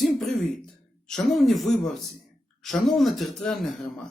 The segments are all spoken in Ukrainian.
Всім привіт! Шановні виборці, шановна територіальна громада.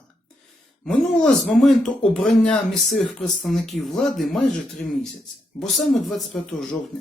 Минуло з моменту обрання місцевих представників влади майже три місяці, бо саме 25 жовтня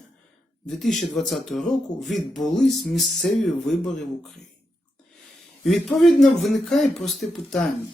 2020 року відбулись місцеві вибори в Україні. І відповідно виникає просте питання.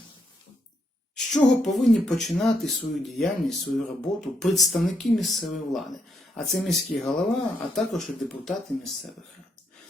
З чого повинні починати свою діяльність, свою роботу представники місцевої влади, а це міський голова, а також і депутати місцевих рад.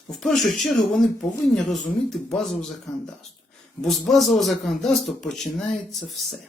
В першу чергу вони повинні розуміти базове законодавство, бо з базового законодавства починається все.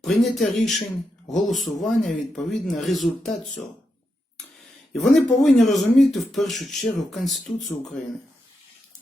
Прийняття рішень, голосування, відповідно, результат цього. І вони повинні розуміти в першу чергу Конституцію України,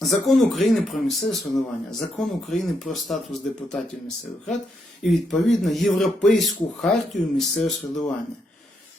Закон України про місцеве самоврядування, Закон України про статус депутатів місцевих рад і, відповідно, Європейську хартію місцевого самоврядування.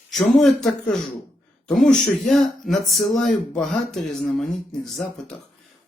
Чому я так кажу? Тому що я надсилаю багато різноманітних запитів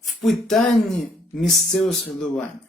в питанні місцевого самоврядування.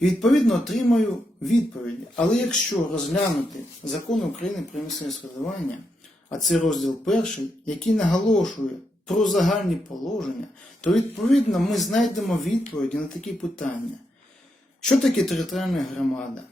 І відповідно отримаю відповіді. Але якщо розглянути закон України про місцеве самоврядування, а це розділ перший, який наголошує про загальні положення, то відповідно ми знайдемо відповіді на такі питання. Що таке територіальна громада?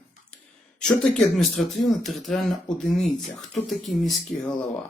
Що таке адміністративна територіальна одиниця? Хто такий міський голова?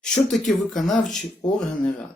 Що таке виконавчі органи ради?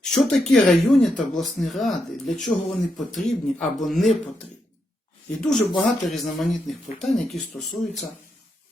Що таке районні та обласні ради? Для чого вони потрібні або не потрібні? І дуже багато різноманітних питань, які стосуються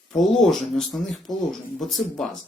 положень, основних положень, бо це база.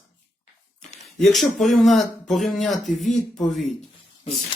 Якщо порівняти відповідь з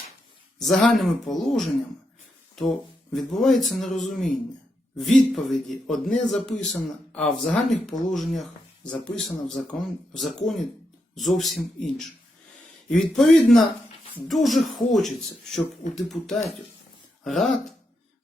загальними положеннями, то відбувається нерозуміння. В відповіді одне записано, а в загальних положеннях записано в, закон, в законі зовсім інше. І відповідно дуже хочеться, щоб у депутатів рад,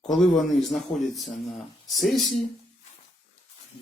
коли вони знаходяться на сесії,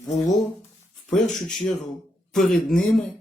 було в першу чергу перед ними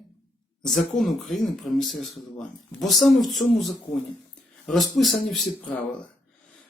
закон України про місцеве самоврядування. Бо саме в цьому законі розписані всі правила,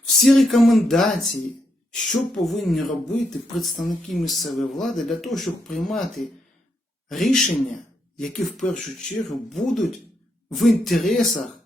всі рекомендації, що повинні робити представники місцевої влади для того, щоб приймати рішення, які в першу чергу будуть в інтересах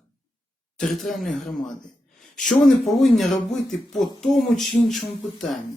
територіальної громади. Що вони повинні робити по тому чи іншому питанні?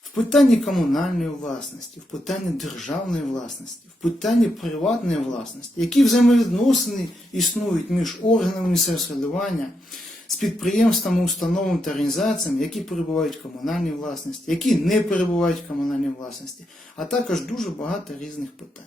В питанні комунальної власності, в питанні державної власності, в питанні приватної власності, які взаємовідносини існують між органами місцевого самоврядування, з підприємствами, установами та організаціями, які перебувають в комунальній власності, які не перебувають в комунальній власності, а також дуже багато різних питань.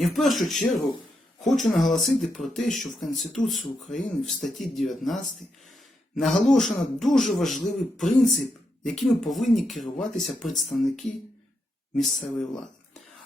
І в першу чергу хочу наголосити про те, що в Конституції України в статті 19 наголошено дуже важливий принцип, якими повинні керуватися представники місцевої влади.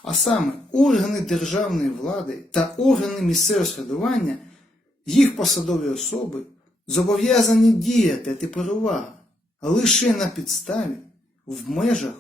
А саме органи державної влади та органи місцевого самоврядування, їх посадові особи зобов'язані діяти, а тепер увага, лише на підставі, в межах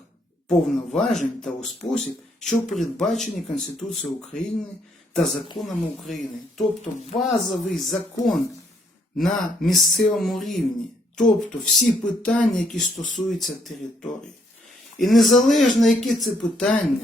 повноважень та у спосіб, що передбачені Конституцією України та законами України. Тобто базовий закон на місцевому рівні, тобто всі питання, які стосуються території. І незалежно, які це питання,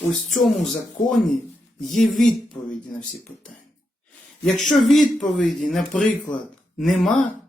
ось в цьому законі є відповіді на всі питання. Якщо відповіді, наприклад, нема,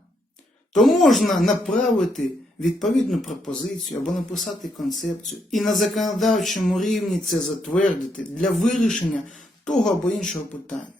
то можна направити відповідну пропозицію або написати концепцію і на законодавчому рівні це затвердити для вирішення того або іншого питання.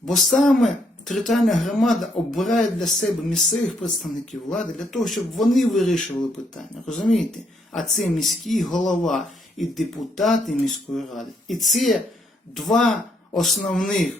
Бо саме територіальна громада обирає для себе місцевих представників влади для того, щоб вони вирішували питання. Розумієте? А це міський голова і депутати міської ради. І це два основних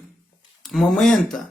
момента,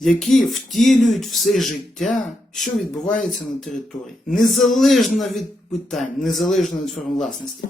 які втілюють все життя, що відбувається на території, незалежно від питань, незалежно від форм власності.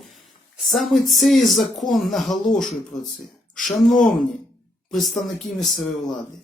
Саме цей закон наголошує про це. Шановні представники місцевої влади,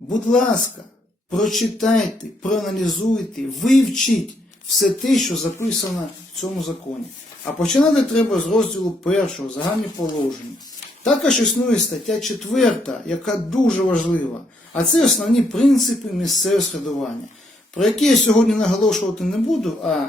будь ласка, прочитайте, проаналізуйте, вивчіть все те, що записано в цьому законі. А починати треба з розділу першого, загальні положення. Також існує стаття 4, яка дуже важлива. А це основні принципи місцевого середування, про які я сьогодні наголошувати не буду, а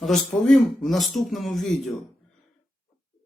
розповім в наступному відео.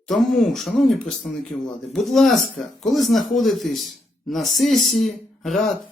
Тому, шановні представники влади, будь ласка, коли знаходитесь на сесії рад,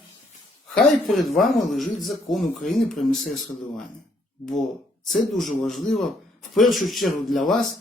хай перед вами лежить закон України про місцеве самоврядування. Бо це дуже важливо в першу чергу для вас,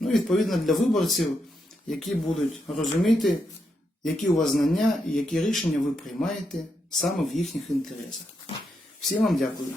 ну відповідно для виборців, які будуть розуміти, які у вас знання і які рішення ви приймаєте саме в їхніх інтересах. Всім вам дякую.